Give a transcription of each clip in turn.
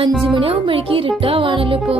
അഞ്ചു മണിയാവുമ്പോഴേക്ക് ഇരുട്ടാവാണല്ലോ ഇപ്പൊ.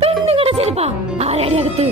പെണ്ണുങ്ങളുടെ ചെരുപ്പാ. ആരാടി അകത്ത്?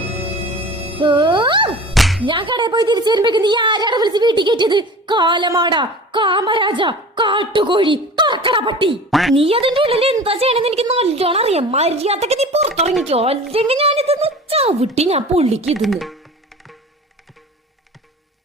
ഞാൻ കടയിൽ പോയി തിരിച്ചു വരുമ്പോഴേക്ക് നീ ആരാടെ വിളിച്ച് വീട്ടിൽ കയറ്റിയത്? കാലമാട കാമരാജ കാട്ടുകോഴി കാക്കട പട്ടി നീ അതിന്റെ ഉള്ളിൽ എന്താ ചെയ്യണെന്ന് എനിക്ക് നല്ലോണം അറിയാം. മര്യാദയ്ക്ക് നീ പുറത്തിറങ്ങിക്കോ. അല്ലെങ്കിൽ ഞാനിത് ചവിട്ടി ഞാൻ പുള്ളിക്ക് ഇതിന്ന്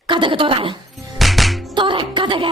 കഥക തുറ തുറ കഥക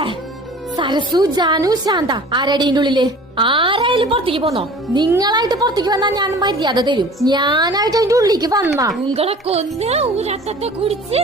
സരസു ജാനു ശാന്ത. ആരടീന്റെ ഉള്ളിൽ ആരായാലും പുറത്തേക്ക് പോന്നോ? നിങ്ങളായിട്ട് പുറത്തേക്ക് വന്നാ ഞാൻ മര്യാദ തരും. ഞാനായിട്ട് അതിന്റെ ഉള്ളിലേക്ക് വന്നാ. നിങ്ങളെ കൊന്ന് ഊരത്തത്തെ കുടിച്ച്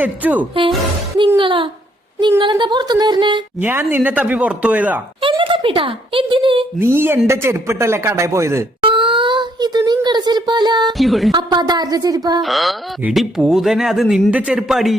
രച്ചു. നിങ്ങളാ? നിങ്ങളെന്താ പുറത്തുനിന്ന് വരുന്നേ? ഞാൻ നിന്നെ തപ്പി പുറത്തു പോയതാ. എന്നെ തപ്പിട്ടാ? എന്തിന്? നീ എന്റെ ചെരുപ്പിട്ടല്ലേ കടയിൽ പോയത്? ഇത് നിങ്ങളുടെ ചെരുപ്പാലാ. അപ്പൊ അതാരുടെ ചെരുപ്പാ? എടി പൂതനെ അത് നിന്റെ ചെരുപ്പാടി.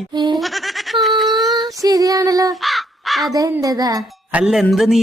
അതെന്റതാ അല്ല എന്താ നീ